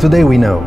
Today we know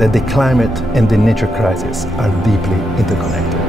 that the climate and the nature crisis are deeply interconnected.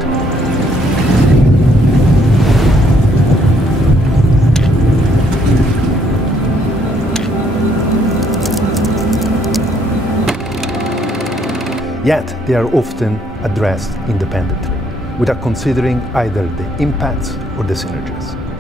Yet they are often addressed independently, without considering either the impacts or the synergies.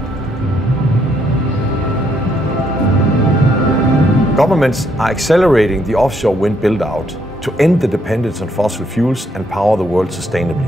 Governments are accelerating the offshore wind build-out to end the dependence on fossil fuels and power the world sustainably.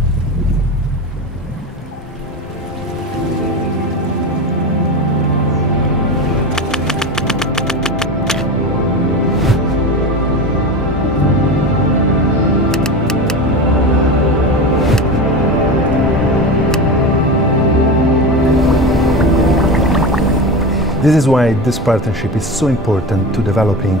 This is why this partnership is so important to developing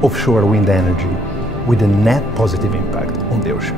offshore wind energy with a net positive impact on the ocean.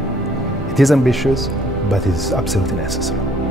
It is ambitious, but it is absolutely necessary.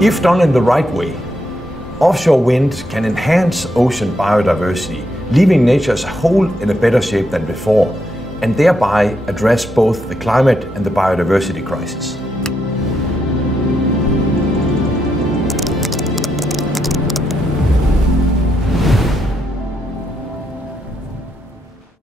If done in the right way, offshore wind can enhance ocean biodiversity, leaving nature as a whole in a better shape than before, and thereby address both the climate and the biodiversity crisis.